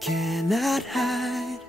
cannot hide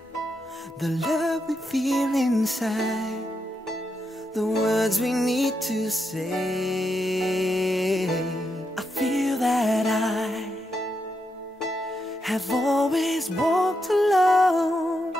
the love we feel inside, the words we need to say. I feel that I have always walked alone,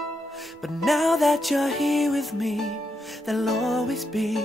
but now that you're here with me, there'll always be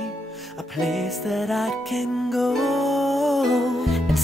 a place that I can go. And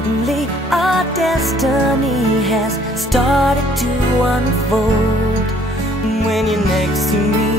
suddenly our destiny has started to unfold. When you're next to me,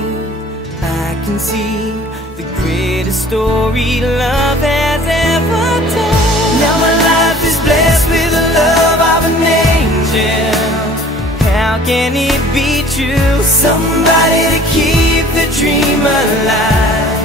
I can see the greatest story love has ever told. Now my life is blessed with the love of an angel. How can it be true? Somebody to keep the dream alive.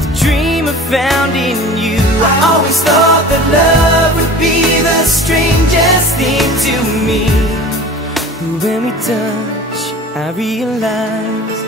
The dream I found in you. I always thought that love be the strangest thing to me. When we touch, I realize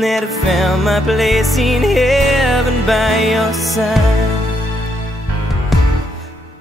that I found my place in heaven by your side.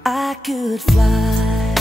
I could fly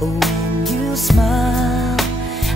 when you smile.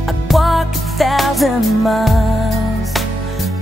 I'd walk a thousand miles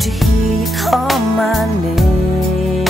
to hear you call my name.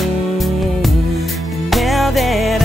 Now that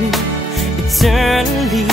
me eternally,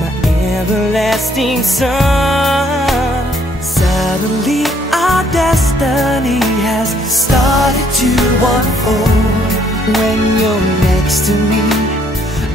my everlasting son. Suddenly, our destiny has started to unfold. When you're next to me,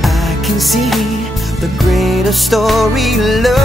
I can see the greatest story love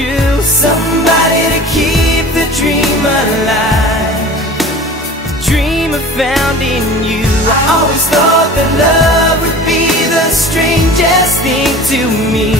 true? Somebody to keep the dream alive. The dream I found in you. I always thought that love would be the strangest thing to me.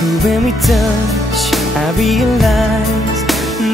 But When we touch, I realize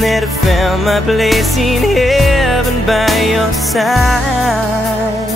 that I found my place in heaven by your side.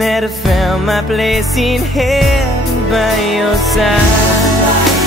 That I found my place in heaven by your side.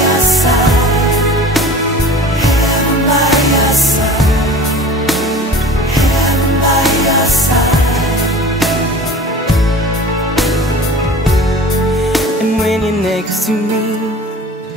Next to me,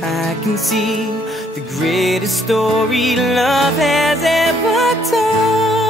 I can see the greatest story love has ever told.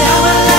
Now my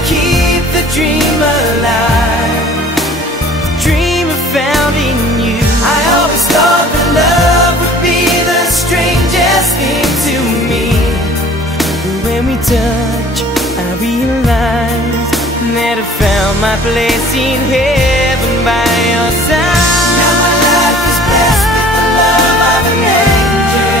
my place in heaven by your side. Now my life is blessed with the love of an angel.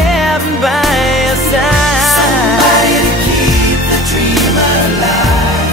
Heaven by your side. Somebody to keep the dream alive.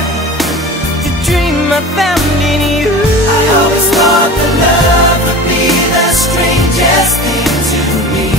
The dream I found in you. I always thought that love would be the strangest thing to me.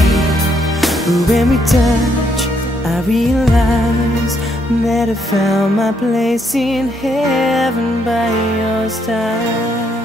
When we touch, I realize that I found my place in heaven by your side.